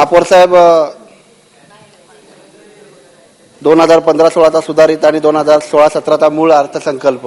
महापौर साहेब दोन हजार पंधरा सोळाचा सुधारित आणि दोन हजार सोळा सतराचा मूळ अर्थसंकल्प.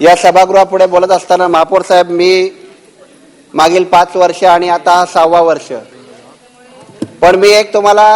या सभागृहापुढे बोलत असताना महापौर साहेब मी मागील पाच वर्ष आणि आता सहावा वर्ष. पण मी एक तुम्हाला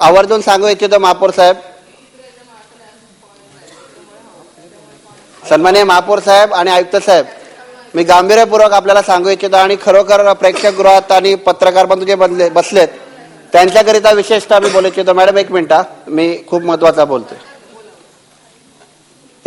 आवर्जून सांगू इच्छितो महापौर साहेब. सन्माननीय महापौर साहेब आणि आयुक्त साहेब मी गांभीर्यपूर्वक आपल्याला सांगू इच्छितो आणि खरोखर प्रेक्षकगृहात आणि पत्रकार बंधू जे बनले बसलेत त्यांच्याकरिता विशेषतः मी बोलू इच्छितो. मॅडम एक मिनिट मी खूप महत्त्वाचा बोलतोय.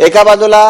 एका बाजूला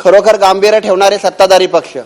खरोखर गांभीर्य ठेवणारे सत्ताधारी पक्ष.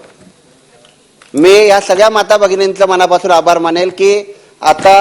मी या सगळ्या माता भगिनींचं मनापासून आभार मानेल की आता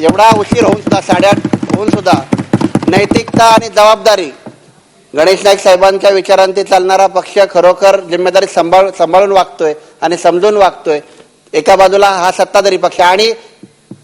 एवढा उशीर होऊन सुद्धा साडेआठ होऊन सुद्धा नैतिकता आणि जबाबदारी गणेश नाईक साहेबांच्या विचारांती चालणारा पक्ष खरोखर जिम्मेदारी सांभाळ सांभाळून वागतोय आणि समजून वागतोय. एका बाजूला हा सत्ताधारी पक्ष आणि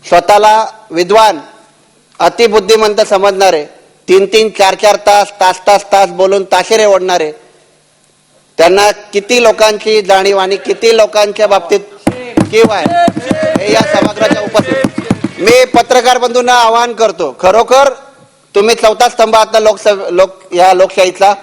स्वतःला विद्वान अतिबुद्धिमंत समजणारे तीन तीन चार चार तास तास तास तास बोलून ताशेरे ओढणारे त्यांना किती लोकांची जाणीव आणि किती लोकांच्या बाबतीत किंवा हे या सभागृहाच्या उपस्थित मी पत्रकार बंधूंना आवाहन करतो खरोखर तुम्ही चौथा स्तंभ आता लोकसभा लोक या लोकशाहीचा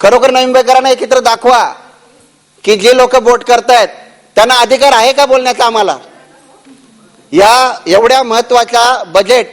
खरोखर नवीन मुंबईकरांना एकत्र चित्र दाखवा की जे लोक वोट करतायत त्यांना अधिकार आहे का बोलण्याचा आम्हाला? या एवढ्या महत्त्वाचा बजेट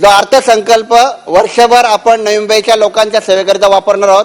जो अर्थसंकल्प वर्षभर आपण नवी मुंबईच्या लोकांच्या सेवेकरिता वापरणार आहोत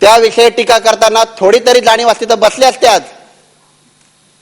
त्याविषयी टीका करताना थोडी तरी जाणीव असते तर बसले असते आज.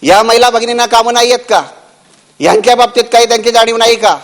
या महिला भगिनींना कामं नाही आहेत का? यांच्या बाबतीत काही त्यांची जाणीव नाही का?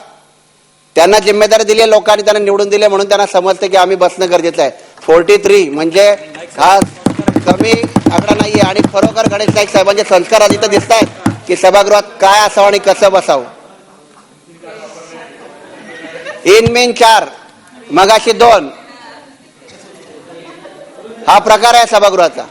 त्यांना जिम्मेदारी दिली लोकांनी त्यांना निवडून दिले म्हणून त्यांना समजते की आम्ही बसणं गरजेचं आहे. फोर्टी थ्री म्हणजे हा कमी आकडा नाहीये आणि खरोखर गणेश नाईक साहेबांचे संस्कार आज इथं दिसत आहेत की सभागृहात काय असावं आणि कसं बसावं. इन मेन चार मगाशी दोन. हा प्रकार आहे सभागृहाचा.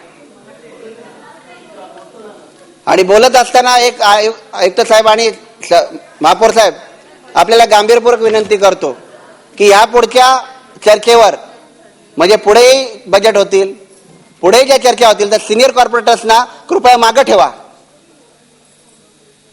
आणि बोलत असताना एक आयु- आयुक्त साहेब आणि महापौर साहेब आपल्याला गांभीरपूर्वक विनंती करतो की या पुढच्या चर्चेवर म्हणजे पुढेही बजेट होतील पुढे ज्या चर्चा होतील तर सिनियर कॉर्पोरेटर्सना कृपया मागं ठेवा.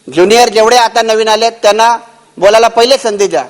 ज्युनियर जेवढे आता नवीन आले त्यांना बोलायला पहिले संधी द्या.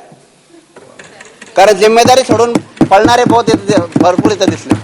कारण जिम्मेदारी सोडून पळणारे बहुत भरपूर इथं दिसले.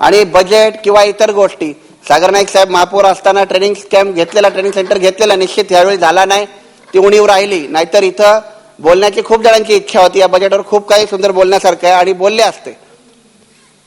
आणि बजेट किंवा इतर गोष्टी सागर नाईक साहेब महापौर असताना ट्रेनिंग कॅम्प घेतलेला ट्रेनिंग सेंटर घेतलेला निश्चित यावेळी झाला नाही. ती उणीव राहिली नाहीतर इथं बोलण्याची खूप जणांची इच्छा होती. या बजेटवर खूप काही सुंदर बोलण्यासारखं आहे आणि बोलले असते.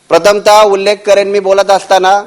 प्रथमतः उल्लेख करेन मी बोलत असताना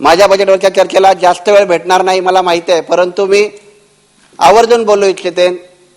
माझ्या बजेटवरच्या चर्चेला जास्त वेळ भेटणार नाही मला माहिती आहे. परंतु मी आवर्जून बोलू इच्छिते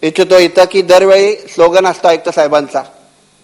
इच्छितो इथं की दरवेळी स्लोगन असतो आयुक्त साहेबांचा.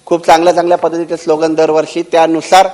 खूप चांगल्या चांगल्या पद्धतीचे स्लोगन दरवर्षी त्यानुसार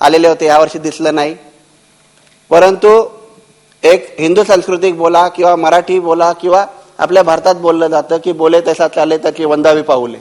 आलेले होते. यावर्षी दिसलं नाही. परंतु एक हिंदू सांस्कृतिक बोला किंवा मराठी बोला किंवा आपल्या भारतात बोललं जातं की बोले तसा चाले त्याची वंदावी पाऊले.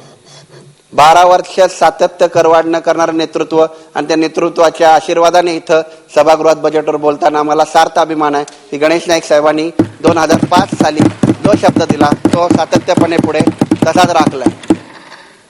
बारा वर्ष सातत्य करवाढ करणारं नेतृत्व आणि त्या नेतृत्वाच्या आशीर्वादाने इथं सभागृहात बजेटवर बोलताना मला सार्थ अभिमान आहे की गणेश नाईक साहेबांनी दोन हजार पाच साली जो शब्द दिला तो सातत्यपणे पुढे तसाच राखलाय.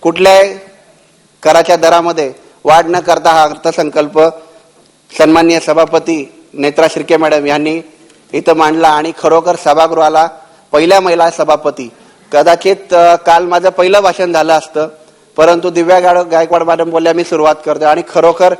कुठल्याही कराच्या दरामध्ये वाढ न करता हा अर्थसंकल्प सन्माननीय सभापती नेत्रा शिर्के मॅडम यांनी इथं मांडला आणि खरोखर सभागृहाला पहिल्या महिला सभापती. कदाचित काल माझं पहिलं भाषण झालं असतं परंतु दिव्या गाड- गायकवाड मॅडम बोलल्या मी सुरुवात करतो आणि खरोखर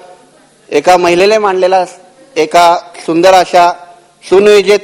एका महिलेने मांडलेला एका सुंदर अशा सुनियोजित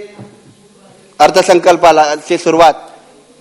अर्थसंकल्पाला ची सुरुवात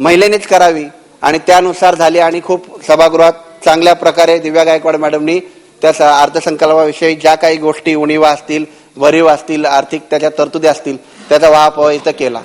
महिलेनेच करावी आणि त्यानुसार झाली आणि खूप सभागृहात चांगल्या प्रकारे दिव्या गायकवाड मॅडमनी त्या स- अर्थसंकल्पाविषयी ज्या काही गोष्टी उणीवा असतील भरीव असतील आर्थिक त्याच्या तरतुदी असतील त्याचा वापर इथं केला.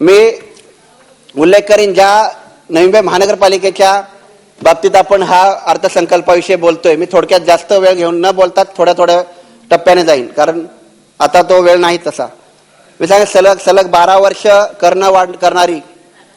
मी उल्लेख करीन ज्या नवी मुंबई महानगरपालिकेच्या बाबतीत आपण हा अर्थसंकल्पाविषयी बोलतोय मी थोडक्यात जास्त वेळ घेऊन न बोलता थोड्या थोड्या टप्प्याने जाईन कारण आता तो वेळ नाही तसा. मी सांग सलग सलग बारा वर्ष करणं वाढ करणारी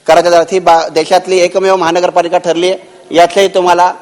कराच्या दरात ही बा- देशातली एकमेव महानगरपालिका ठरली आहे याचंही तुम्हाला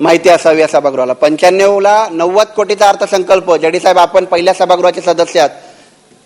माहिती असावी या सभागृहाला. पंच्याण्णवला नव्वद कोटीचा अर्थसंकल्प जडी साहेब आपण पहिल्या सभागृहाचे सदस्य आहात.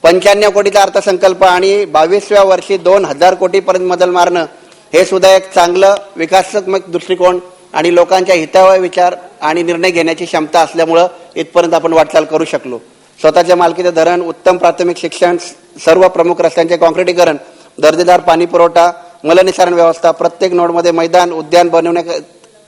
पंच्याण्णव कोटीचा अर्थसंकल्प आणि बावीसव्या वर्षी दोन हजार कोटीपर्यंत मजल मारणं हे सुद्धा एक चांगलं विकासात्मक दृष्टिकोन आणि लोकांच्या हितावह विचार आणि निर्णय घेण्याची क्षमता असल्यामुळं इथपर्यंत आपण वाटचाल करू शकलो. स्वतःच्या मालकीचं धरण उत्तम प्राथमिक शिक्षण सर्व प्रमुख रस्त्यांचे कॉन्क्रिटीकरण दर्जेदार पाणी पुरवठा मलनिसारण व्यवस्था प्रत्येक नोडमध्ये मैदान उद्यान बनवण्या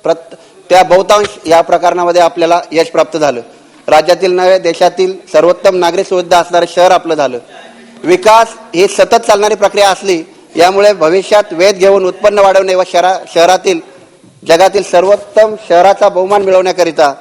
प्रत त्या बहुतांश या प्रकरणामध्ये आपल्याला यश प्राप्त झालं. राज्यातील नव्हे देशातील सर्वोत्तम नागरी सुविधा असणारं शहर आपलं झालं. विकास ही सतत चालणारी प्रक्रिया असली यामुळे भविष्यात वेध घेऊन उत्पन्न वाढवणे व शहरा शहरातील जगातील सर्वोत्तम शहराचा बहुमान मिळवण्याकरिता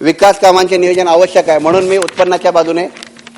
विकास कामांचे नियोजन आवश्यक आहे. म्हणून मी उत्पन्नाच्या बाजूने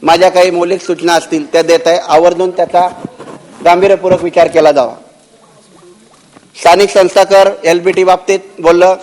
माझ्या काही मौलिक सूचना असतील त्या देत आहे. आवर्जून त्याचा गांभीर्यपूर्वक विचार केला जावा. स्थानिक संस्था कर एलबीटी बाबतीत बोललं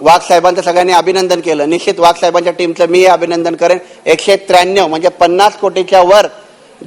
वाघ साहेबांचं सगळ्यांनी अभिनंदन केलं. निश्चित वाघ साहेबांच्या टीमचं मी अभिनंदन करेन. एकशे त्र्याण्णव म्हणजे पन्नास कोटीच्या वर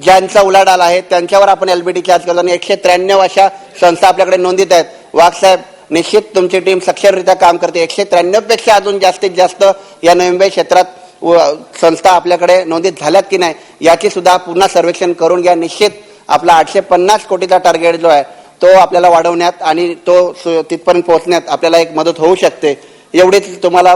ज्यांचा उलाढाल आहे त्यांच्यावर आपण एलबीटी चार्ज करतो. आणि एकशे त्र्याण्णव अशा संस्था आपल्याकडे नोंदीत आहेत. वाघ साहेब निश्चित तुमची टीम सक्षमरित्या काम करते. एकशे त्र्याण्णवपेक्षा अजून जास्तीत जास्त या नोव्हेंबर मुंबई क्षेत्रात व संस्था आपल्याकडे नोंदीत झाल्यात की नाही याची सुद्धा पुन्हा सर्वेक्षण करून घ्या. निश्चित आपला आठशे पन्नास कोटीचा टार्गेट जो आहे तो आपल्याला वाढवण्यात आणि तो सु- तिथपर्यंत पोहोचण्यात आपल्याला एक मदत होऊ शकते. एवढीच तुम्हाला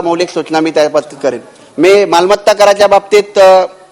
मौलिक सूचना मी त्या बाबतीत करेन. मी मालमत्ता कराच्या बाबतीत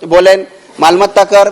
बोलेन. मालमत्ता कर.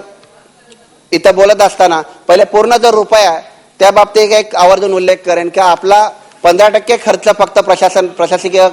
इथं बोलत असताना पहिले पूर्ण जो रुपया आहे त्या बाबतीत एक आवर्जून उल्लेख करेन की आपला पंधरा टक्के खर्च फक्त प्रशासन प्रशासकीय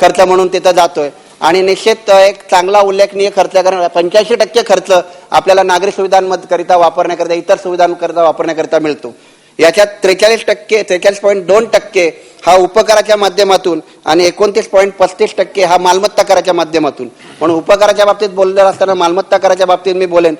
खर्च म्हणून तिथं जातोय. आणि निश्चित एक चांगला उल्लेखनीय खर्च करून पंच्याऐंशी टक्के खर्च आपल्याला नागरी सुविधांकरिता वापरण्याकरिता इतर सुविधांकरिता वापरण्याकरिता मिळतो. याच्यात त्रेचाळीस टक्के त्रेचाळीस पॉईंट दोन टक्के हा उपकाराच्या माध्यमातून आणि एकोणतीस पॉईंट पस्तीस टक्के हा मालमत्ता कराच्या माध्यमातून. म्हणून उपकाराच्या बाबतीत बोललेला असताना मालमत्ता कराच्या बाबतीत मी बोलेन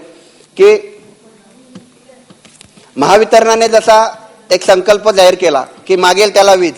की महावितरणाने जसा एक संकल्प जाहीर केला की मागेल त्याला वीज.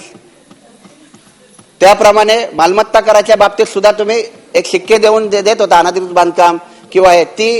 त्याप्रमाणे मालमत्ता कराच्या बाबतीत सुद्धा तुम्ही एक शिक्के देऊन दे- देत होता अनाधिकृत बांधकाम किंवा हे ती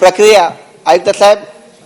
प्रक्रिया आयुक्त साहेब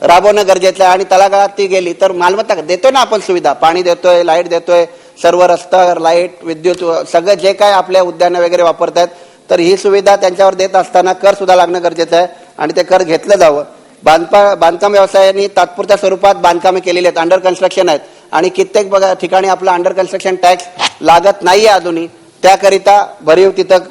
राबवणं गरजेचं आहे. आणि तळागाळात ती गेली तर मालमत्ता देतो ना आपण सुविधा. पाणी देतोय लाइट देतोय सर्व रस्ता लाइट विद्युत सगळं जे काय आपल्या उद्यानं वगैरे वापरतायत तर ही सुविधा त्यांच्यावर देत असताना कर सुद्धा लागणं गरजेचं आहे. आणि ते कर घेतलं जावं. बांधपा बांधकाम व्यवसायाने तात्पुरत्या स्वरूपात बांधकामे केलेली आहेत. अंडर कन्स्ट्रक्शन आहेत. आणि कित्येक बघा ठिकाणी आपला अंडर कन्स्ट्रक्शन टॅक्स लागत नाही आहे अजूनही. त्याकरिता भरीव तिथं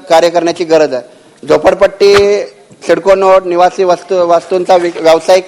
कार्य करण्याची गरज आहे. झोपडपट्टी सिडको नोट निवासी वस्तू वस्तूंचा व्यावसायिक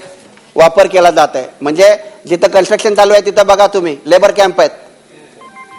वापर केला जात आहे. म्हणजे जिथं कन्स्ट्रक्शन चालू आहे तिथं बघा तुम्ही लेबर कॅम्प आहेत.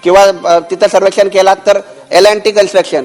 किंवा तिथं सर्वेक्षण केलात तर एल अँड टी कन्स्ट्रक्शन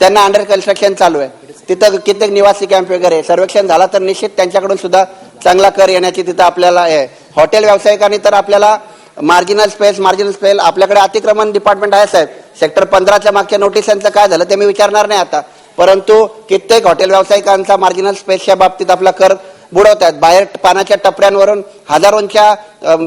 त्यांना अंडर कन्स्ट्रक्शन चालू आहे. तिथं कित्येक निवासी कॅम्प वगैरे सर्वेक्षण झाला तर निश्चित त्यांच्याकडून सुद्धा चांगला कर येण्याची तिथं आपल्याला आहे हॉटेल व्यावसायिकांनी तर आपल्याला मार्जिनल स्पेस मार्जिनल स्पेस आपल्याकडे अतिक्रमण डिपार्टमेंट आहे साहेब. सेक्टर पंधराच्या मागच्या नोटिसांचं काय झालं ते मी विचारणार नाही आता. परंतु कित्येक हॉटेल व्यावसायिकांचा मार्जिनल स्पेसच्या बाबतीत आपला कर बुडवतात बाहेर पानाच्या टपऱ्यांवरून हजारोंच्या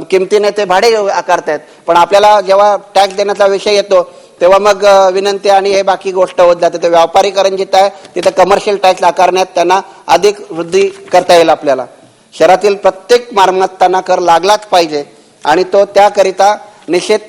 किमतीने ते भाडे आकारतायत. पण आपल्याला जेव्हा टॅक्स देण्याचा विषय येतो तेव्हा मग विनंती आणि हे बाकी गोष्ट होत जाते. तर व्यापारीकरण जिथं आहे तिथं कमर्शियल टॅक्स आकारण्यात त्यांना अधिक वृद्धी करता येईल आपल्याला. शहरातील प्रत्येक मालमत्तांना कर लागलाच पाहिजे आणि तो त्याकरिता निश्चित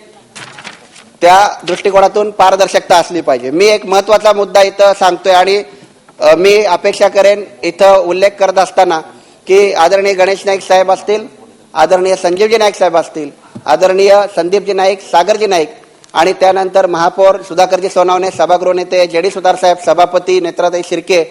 त्या दृष्टिकोनातून पारदर्शकता असली पाहिजे. मी एक महत्त्वाचा मुद्दा इथं सांगतोय आणि मी अपेक्षा करेन इथं उल्लेख करत असताना की आदरणीय गणेश नाईक साहेब असतील आदरणीय संजीवजी नाईक साहेब असतील आदरणीय संदीपजी नाईक सागरजी नाईक आणि त्यानंतर महापौर सुधाकरजी सोनावणे सभागृह नेते जे डी सुतार साहेब सभापती नेत्राताई शिर्के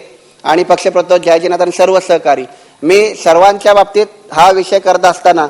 आणि पक्षप्रतोद जयजीनाथ आणि सर्व सहकारी. मी सर्वांच्या बाबतीत हा विषय करत असताना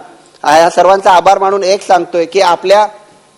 या सर्वांचा आभार मानून एक सांगतोय की आपल्या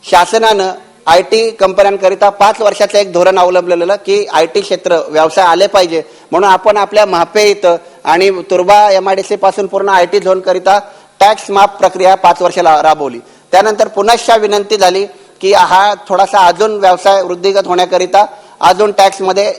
शासनानं आय टी कंपन्यांकरिता पाच वर्षाचं एक धोरण अवलंबलेलं की आय टी क्षेत्र व्यवसाय आले पाहिजे. म्हणून आपण आपल्या महापे इथं आणि तुर्बा एम आय डी सी पासून पूर्ण आय टी झोन करिता टॅक्स माफ प्रक्रिया पाच वर्षाला राबवली. त्यानंतर पुनश्च विनंती झाली की हा थोडासा अजून व्यवसाय वृद्धिगत होण्याकरिता अजून टॅक्समध्ये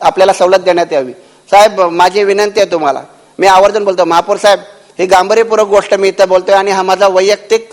आपल्याला सवलत देण्यात यावी. साहेब माझी विनंती आहे तुम्हाला. मी आवर्जून बोलतो महापौर साहेब ही गांभीर्यपूर्वक गोष्ट मी इथं बोलतोय आणि हा माझा वैयक्तिक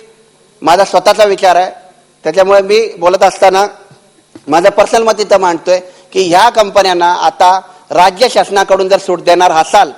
माझा स्वतःचा विचार आहे. त्याच्यामुळे मी बोलत असताना माझं पर्सनल मत इथं मांडतोय की ह्या कंपन्यांना आता राज्य शासनाकडून जर सूट देणार असाल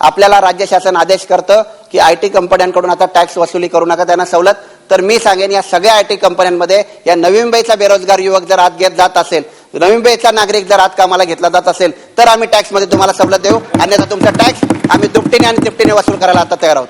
आपल्याला राज्य शासन आदेश करतं की आय टी कंपन्यांकडून आता टॅक्स वसुली करू नका त्यांना सवलत. तर मी सांगेन या सगळ्या आय टी कंपन्यांमध्ये या नवी मुंबईचा बेरोजगार युवक जर आत घेत जात असेल नवी मुंबईचा नागरिक जर आत कामाला घेतला जात असेल तर आम्ही टॅक्समध्ये तुम्हाला सवलत देऊ. अन्यथा तुमचा टॅक्स आम्ही दुपटीने आणि तिपटीने वसूल करायला आता तयार आहोत.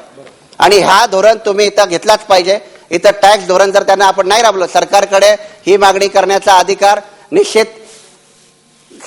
आणि हा धोरण तुम्ही इथं घेतलाच पाहिजे. इथं टॅक्स धोरण जर त्यांना आपण नाही राबलो सरकारकडे ही मागणी करण्याचा अधिकार निश्चित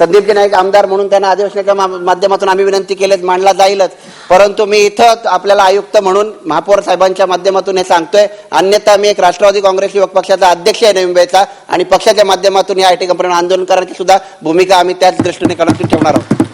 संदीपजी नाईक आमदार म्हणून त्यांना अधिवेशनाच्या मा- माध्यमातून आम्ही विनंती केलीच मांडला जाईलच. परंतु मी इथं आपल्याला आयुक्त म्हणून महापौर साहेबांच्या माध्यमातून हे सांगतोय. अन्यथा मी एक राष्ट्रवादी काँग्रेस युवक पक्षाचा अध्यक्ष आहे नवी मुंबईचा आणि पक्षाच्या माध्यमातून या आय टी कंपनीवर आंदोलन करण्याची सुद्धा भूमिका आम्ही त्याच दृष्टीने कणखून ठेवणार आहोत.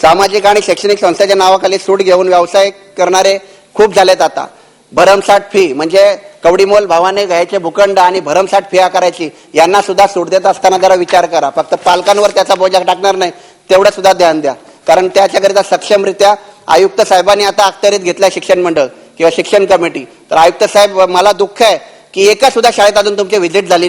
सामाजिक आणि शैक्षणिक संस्थेच्या नावाखाली सूट घेऊन व्यवसाय करणारे खूप झालेत आता. भरमसाठ फी म्हणजे कवडीमोल भावाने घ्यायचे भूखंड आणि भरमसाठ फिया करायची यांना सुद्धा सूट देत असताना जरा विचार करा. फक्त पालकांवर त्याचा बोजा टाकणार नाही तेवढं सुद्धा ध्यान द्या. कारण त्याच्याकरिता सक्षमरित्या आयुक्त साहेबांनी आता अखत्यारीत घेतलाय शिक्षण मंडळ किंवा शिक्षण कमिटी. तर आयुक्त साहेब मला दुःख आहे की एका सुद्धा शाळेत अजून तुमची व्हिजिट झाली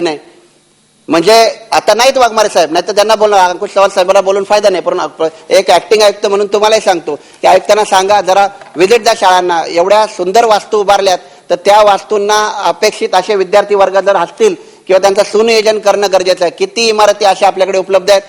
नाही. म्हणजे आता नाहीत वाघमारे साहेब नाही तर त्यांना बोलणार अंकुश चव्हाण साहेबांना बोलून फायदा नाही पण एक ऍक्टिंग आयुक्त म्हणून तुम्हालाही सांगतो. की आयुक्तांना सांगा जरा व्हिजिट द्या शाळांना एवढ्या सुंदर वास्तू उभारल्यात. तर त्या वास्तूंना अपेक्षित असे विद्यार्थी वर्ग जर असतील किंवा त्यांचं सुनियोजन करणं गरजेचं आहे. किती इमारती अशा आपल्याकडे उपलब्ध आहेत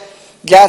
ज्या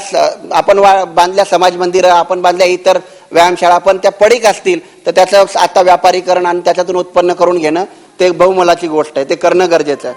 आपण वा- बांधल्या समाज मंदिरं आपण बांधल्या इतर व्यायामशाळा पण त्या पडीक असतील तर त्याचं आता व्यापारीकरण आणि त्याच्यातून उत्पन्न करून घेणं ते बहुमलाची गोष्ट आहे. ते करणं गरजेचं आहे.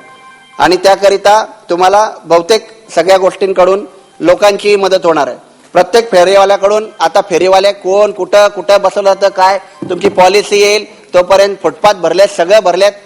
आणि त्याकरिता तुम्हाला बहुतेक सगळ्या गोष्टींकडून लोकांची मदत होणार आहे. प्रत्येक फेरीवाल्याकडून आता फेरीवाले कोण कुठं कुठं बसवलं तर काय तुमची पॉलिसी येईल तोपर्यंत फुटपाथ भरलेत सगळं भरलेत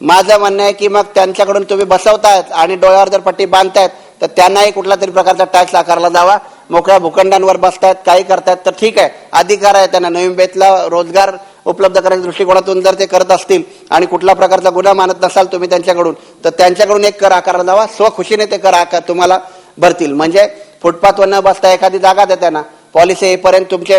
माझं म्हणणं आहे की मग त्यांच्याकडून तुम्ही बसवतायत आणि डोळ्यावर जर पट्टी बांधतायत तर त्यांनाही कुठला तरी प्रकारचा टॅक्स आकारला जावा. मोकळ्या भूखंडांवर बसतायत काही करतायत तर ठीक आहे. अधिकार आहे त्यांना. नवी मुंबईतला रोजगार उपलब्ध करण्याच्या दृष्टिकोनातून जर ते करत असतील आणि कुठला प्रकारचा गुन्हा मानत नसाल तुम्ही त्यांच्याकडून तर त्यांच्याकडून एक कर आकारला जावा. स्वखुशीने ते कर आकार तुम्हाला भरतील. म्हणजे फुटपाथवर न बसता एखादी जागा द्या त्यांना पॉलिसी येईपर्यंत तुमचे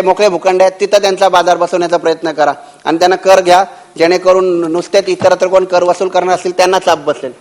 मोकळे भूखंड आहेत तिथं त्यांचा बाजार बसवण्याचा प्रयत्न करा. आणि त्यांना कर घ्या जेणेकरून नुसतेच इतरत्र कोण कर वसूल करणार असतील त्यांना चाप बसेल.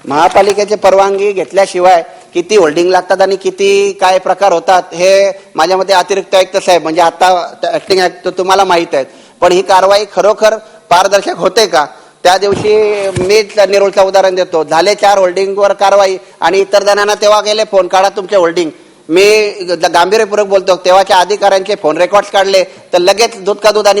महापालिकेची परवानगी घेतल्याशिवाय किती होल्डिंग लागतात आणि किती काय प्रकार होतात हे माझ्या मते अतिरिक्त आयुक्त साहेब म्हणजे आता ऍक्टिंग आयुक्त तुम्हाला माहीत आहेत. पण ही कारवाई खरोखर पारदर्शक होते का? त्या दिवशी मीच निरोळचं उदाहरण देतो. झाले चार होल्डिंगवर कारवाई आणि इतर जणांना तेव्हा गेले फोन काढा तुमचे होल्डिंग. मी गांभीर्यपूर्वक बोलतो तेव्हाच्या अधिकाऱ्यांचे फोन रेकॉर्ड्स काढले तर लगेच दूध का दूध आणि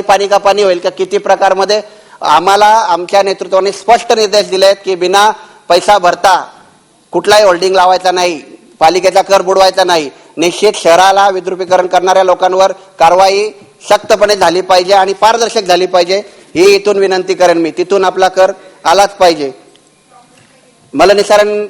पाणी का पाणी होईल का किती प्रकारमध्ये? आम्हाला आमच्या नेतृत्वाने स्पष्ट निर्देश दिले की बिना पैसा भरता कुठलाही होल्डिंग लावायचा नाही पालिकेचा कर बुडवायचा नाही. निश्चित शहराला विद्रुपीकरण करणाऱ्या लोकांवर कारवाई सक्तपणे झाली पाहिजे आणि पारदर्शक झाली पाहिजे. ही इथून विनंती करेन मी. तिथून आपला कर आलाच पाहिजे. मलनिसारण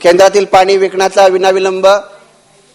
केंद्रातील पाणी विकण्याचा विनाविलंब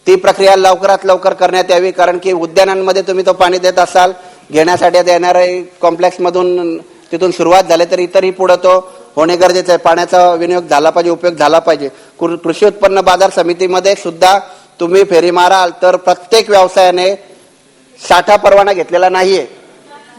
ती प्रक्रिया लवकरात लवकर करण्यात यावी कारण की उद्यानांमध्ये तुम्ही तो पाणी देत असाल घेण्यासाठी येणारे येणाऱ्या कॉम्प्लेक्स मधून तिथून सुरुवात झाली तर इतरही पुढे तो होणे गरजेचं आहे. पाण्याचा विनियोग झाला पाहिजे उपयोग झाला पाहिजे. कृषी उत्पन्न बाजार समितीमध्ये सुद्धा तुम्ही फेरी माराल तर प्रत्येक व्यवसायाने साठा परवाना घेतलेला नाहीये.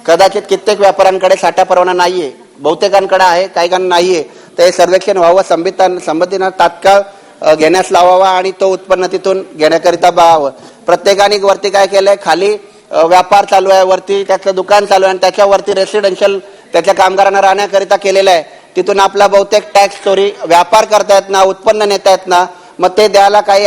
कदाचित कित्येक व्यापाऱ्यांकडे साठा परवाना नाहीये. बहुतेकांकडे आहे काही काहींना नाहीये. तर हे सर्वेक्षण व्हावं संबिता संबंधीनं तात्काळ घेण्यास लावावा आणि तो उत्पन्न तिथून घेण्याकरिता बघावं प्रत्येकाने वरती काय केलंय? खाली व्यापार चालू आहे वरती त्याचं दुकान चालू आहे आणि त्याच्यावरती रेसिडेन्शियल त्याच्या कामगारांना राहण्याकरिता केलेलं आहे. तिथून आपला बहुतेक टॅक्स चोरी व्यापार करता येत ना उत्पन्न नेता येत ना मग ते द्यायला काही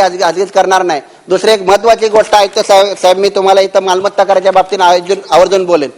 आज- करणार नाही. दुसरी एक महत्वाची गोष्ट आहे तर साहेब साहेब मी तुम्हाला इथं मालमत्ता कराच्या बाबतीत आयोजन आवर्जून बोलेन.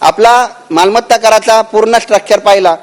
आपला मालमत्ता कराचा पूर्ण स्ट्रक्चर पाहिला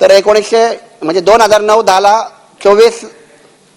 तर एकोणीसशे म्हणजे दोन हजार नऊ दहाला चोवीस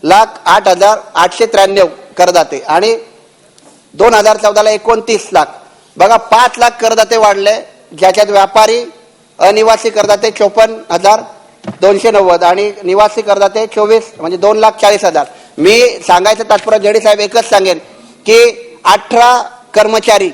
लाख आठ हजार आठशे त्र्याण्णव करदाते आणि दोन हजार चौदाला एकोणतीस लाख. बघा पाच लाख करदाते वाढले ज्याच्यात व्यापारी अनिवासी करदाते चोपन्न हजार दोनशे नव्वद आणि निवासी करदाते चोवीस म्हणजे दोन लाख चाळीस हजार. मी सांगायचं तात्पर्य जेडी साहेब एकच सांगेन की अठरा कर्मचारी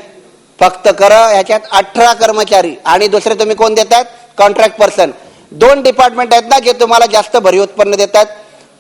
फक्त कर ह्याच्यात अठरा कर्मचारी आणि दुसरे तुम्ही कोण देतात कॉन्ट्रॅक्ट पर्सन दोन डिपार्टमेंट आहेत ना जे तुम्हाला जास्त भरी उत्पन्न देतात.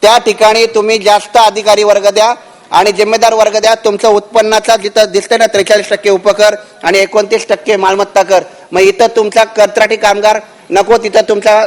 त्या ठिकाणी तुम्ही जास्त अधिकारी वर्ग द्या आणि जिम्मेदार वर्ग द्या. तुमचं उत्पन्नाचा जिथं दिसतंय ना त्रेचाळीस टक्के उपकर आणि एकोणतीस टक्के मालमत्ता कर. मग इथं तुमचा कंत्राटी कामगार नको तिथं तुमचा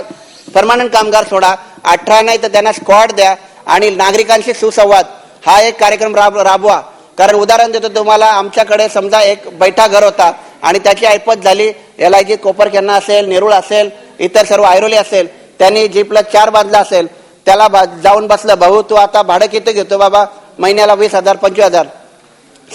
परमानंट कामगार सोडा. अठरा नाही तर त्यांना स्क्वॉड द्या आणि नागरिकांशी सुसंवाद. हा एक कार्यक्रम राब राबवा. कारण उदाहरण देतो तुम्हाला आमच्याकडे समजा एक बैठा घर होता आणि त्याची ऐपत झाली. एल आय जी कोपरखेन्ना असेल नेरुळ असेल इतर सर्व ऐरोली असेल त्यांनी जीपला चार बांधला असेल. त्याला बा- जाऊन बसलं भाऊ तू आता भाडं किती घेतो बाबा? महिन्याला वीस हजार पंचवीस हजार.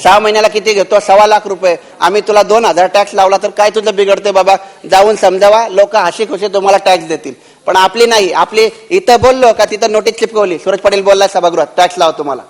सहा महिन्याला किती घेतो? सव्वा लाख रुपये. आम्ही तुला दोन हजार टॅक्स लावला तर काय तुझं बिघडते बाबा? जाऊन समजावा. लोक हशी खुशी तुम्हाला टॅक्स देतील. पण आपली नाही आपली इथं बोललो का तिथं नोटीस चिपकवली. सूरज पाटील बोलला सभागृहात टॅक्स लाव तुम्हाला.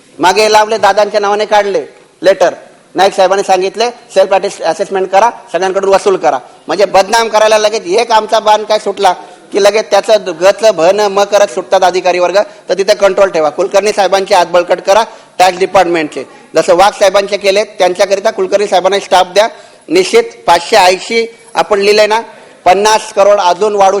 मागे लावले दादांच्या नावाने काढले लेटर नाईक साहेबांनी सांगितले सेल्फ असेसमेंट करा सगळ्यांकडून वसूल करा. म्हणजे बदनाम करायला लगेच एक आमचा बाण काय सुटला की लगेच त्याचं गचं भन म करत सुटतात अधिकारी वर्ग तर तिथे कंट्रोल ठेवा. कुलकर्णी साहेबांचे हात बळकट करा टॅक्स डिपार्टमेंटचे जसं वाघ साहेबांचे केले त्यांच्याकरिता कुलकर्णी साहेबांना स्टाफ द्या. निश्चित पाचशे ऐंशी आपण लिहिले ना पन्नास करोड अजून वाढू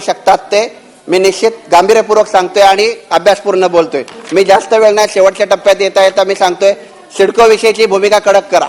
शकतात ते मी निश्चित गांभीर्यपूर्वक सांगतोय आणि अभ्यासपूर्ण बोलतोय. मी जास्त वेळ नाही शेवटच्या टप्प्यात येता येता मी सांगतोय सिडको विषयीची भूमिका कडक करा.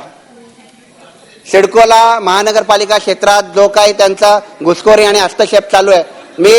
सिडकोला महानगरपालिका क्षेत्रात जो काही त्यांचा घुसखोरी आणि हस्तक्षेप चालू आहे मी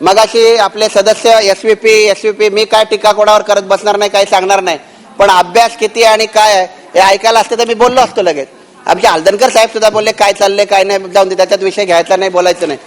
मगाशी आपले सदस्य S V P S V P मी काय टीका कोणावर करत बसणार नाही काही सांगणार नाही. पण अभ्यास किती आणि काय आहे हे ऐकायला असते तर मी बोललो असतो लगेच. आमचे हलदनकर साहेब सुद्धा बोलले काय चाललंय काय नाही जाऊन दे त्याच्यात विषय घ्यायचा नाही बोलायचं नाही.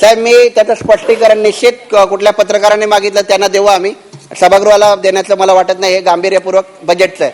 साहेब मी त्याचं स्पष्टीकरण निश्चित कुठल्या पत्रकाराने मागितलं त्यांना देऊ आम्ही. सभागृहाला देण्याचं मला वाटत नाही हे गांभीर्यपूर्वक बजेटचं आहे.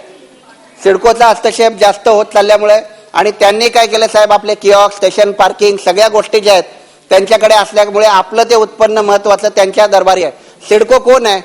सिडकोचा हस्तक्षेप जास्त होत चालल्यामुळे आणि त्यांनी काय केलं साहेब आपले किऑक स्टेशन पार्किंग सगळ्या गोष्टी ज्या आहेत त्यांच्याकडे असल्यामुळे आपलं ते उत्पन्न महत्वाचं त्यांच्या दरबारी आहे. सिडको कोण आहे?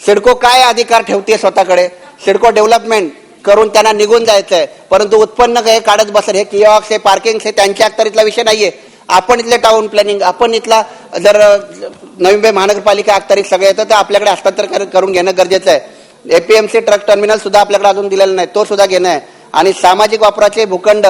सिडको काय अधिकार ठेवते स्वतःकडे? सिडको डेव्हलपमेंट करून त्यांना निघून जायचं आहे परंतु उत्पन्न हे काढत बसत हे किऑक्स हे पार्किंग हे त्यांच्या अखत्यारीतला विषय नाहीये. आपण इथले टाऊन प्लॅनिंग आपण इथला जर नवी मुंबई महानगरपालिका अखत्यारीत सगळं येतं तर आपल्याकडे हस्तांतर करून घेणं गरजेचं आहे. एपीएमसी ट्रक टर्मिनल सुद्धा आपल्याकडे अजून दिलेलं नाही तो सुद्धा घेणं आहे. आणि सामाजिक वापराचे भूखंड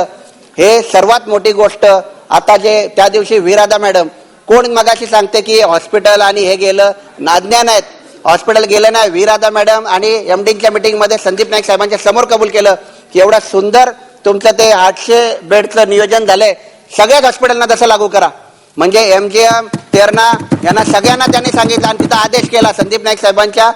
हे सर्वात मोठी गोष्ट. आता जे त्या दिवशी विरादा मॅडम कोण मगाशी सांगते की हॉस्पिटल आणि हे गेलं नाज्ञान आहेत. हॉस्पिटल गेलं नाही. वीराधा मॅडम आणि एमडीच्या मीटिंगमध्ये संदीप नाईक साहेबांच्या समोर कबूल केलं की एवढा सुंदर तुमचं ते आठशे बेडचं नियोजन झालंय. सगळ्याच हॉस्पिटलना तसं लागू करा. म्हणजे एमजीएम तेरणा यांना सगळ्यांना त्यांनी सांगितलं आणि तिथं आदेश केला संदीप नाईक साहेबांच्या.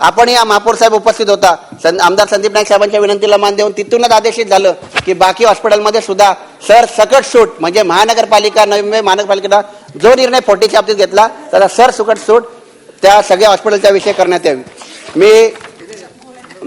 आपण या महापौर साहेब उपस्थित होता. सं- आमदार संदीप नाईक साहेबांच्या विनंतीला मान देऊन तिथूनच आदेशित झालं की बाकी हॉस्पिटलमध्ये सुद्धा सर सकट सूट म्हणजे महानगरपालिका नवी मुंबई महानगरपालिकेला जो निर्णय फोटीच्या बाबतीत घेतला त्याला सर सुकट सूट त्या सगळ्या हॉस्पिटलच्या विषय करण्यात यावी. मी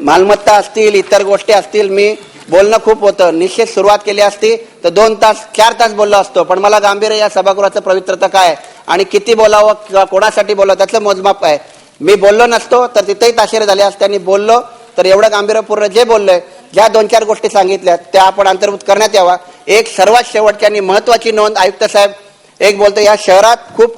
मालमत्ता असतील इतर गोष्टी असतील मी बोलणं खूप होतं. निश्चित सुरुवात केली असती तर दोन तास चार तास बोललो असतो. पण मला गांभीर्य या सभागृहाचं पवित्रता काय आहे? आणि किती बोलावं किंवा कोणासाठी बोलावं त्याचं मोजमाप काय मी बोललो नसतो तर तिथेही ताशेरे झाले असते. आणि बोललो तर एवढं गांभीर्यपूर्ण जे बोललोय ज्या दोन चार गोष्टी सांगितल्या त्या आपण अंतर्भूत करण्यात यावा. एक सर्वात शेवटची आणि महत्वाची नोंद आयुक्त साहेब एक बोलतो या शहरात खूप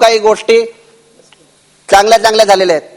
काही गोष्टी चांगल्या चांगल्या झालेल्या आहेत.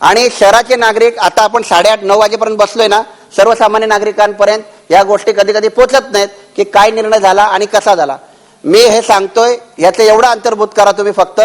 आणि शहराचे नागरिक आता आपण साडेआठ नऊ वाजेपर्यंत बसलोय ना सर्वसामान्य नागरिकांपर्यंत या गोष्टी कधी कधी पोचत नाहीत की काय निर्णय झाला आणि कसा झाला. मी हे सांगतोय याचं एवढं अंतर्भूत करा तुम्ही फक्त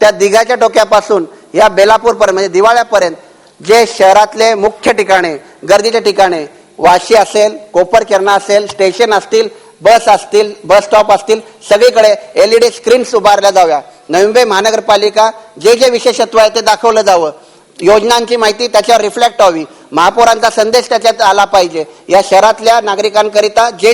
त्या दिघाच्या टोक्यापासून या बेलापूरपर्यंत म्हणजे दिवाळ्यापर्यंत जे शहरातले मुख्य ठिकाणे गर्दीचे ठिकाणे वाशी असेल कोपरकिरणा असेल स्टेशन असतील बस असतील बस स्टॉप असतील सगळीकडे एलईडी स्क्रीन्स उभारल्या जाव्या. नवी मुंबई महानगरपालिका जे जे विशेषत्व आहे ते दाखवलं जावं. योजनांची माहिती त्याच्यावर रिफ्लेक्ट व्हावी. महापौरांचा संदेश त्याच्यात आला पाहिजे. या शहरातल्या नागरिकांकरिता जे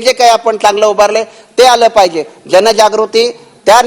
जे काही आपण चांगलं उभारले ते आलं पाहिजे. जनजागृती त्या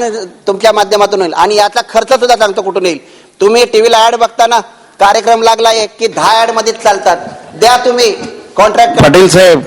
तुमच्या माध्यमातून होईल. आणि याचा खर्च सुद्धा सांगतो कुठून येईल. तुम्ही टीव्हीला ऍड बघताना कार्यक्रम लागला एक की दहा ऍड मध्येच चालतात. द्या तुम्ही. कॉन्ट्रॅक्ट पाटील साहेब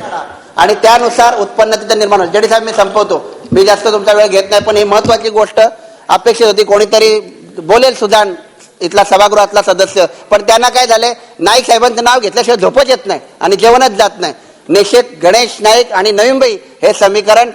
आणि त्यानुसार उत्पन्न तिथं निर्माण होईल. जडी साहेब मी संपवतो. मी जास्त तुमचा वेळ घेत नाही पण ही महत्वाची गोष्ट अपेक्षित होती. कोणीतरी बोलेल सुजान इथला सभागृहातला सदस्य. पण त्यांना काय झाले नाईक साहेबांचं नाव घेतल्याशिवाय झोपच येत नाही आणि जेवणच जात नाही. निश्चित गणेश नाईक आणि नवी मुंबई हे समीकरण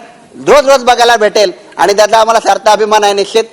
रोज रोज बघायला भेटेल आणि त्याचा आम्हाला सार्थ अभिमान आहे निश्चित.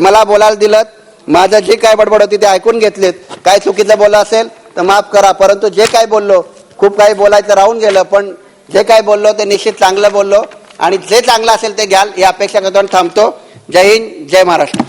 मला बोलायला दिलं माझं जे काय बडबड होती ते ऐकून घेतलीत. काय चुकीचं बोला असेल तर माफ करा. परंतु जे काय बोललो खूप काही बोलायचं राहून गेलं पण जे काय बोललो ते निश्चित चांगलं बोललो. आणि जे चांगलं असेल ते घ्याल या अपेक्षा करतो थांबतो. जय हिंद जय महाराष्ट्र.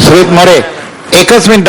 सुरेश मोरे एकच मिनिट.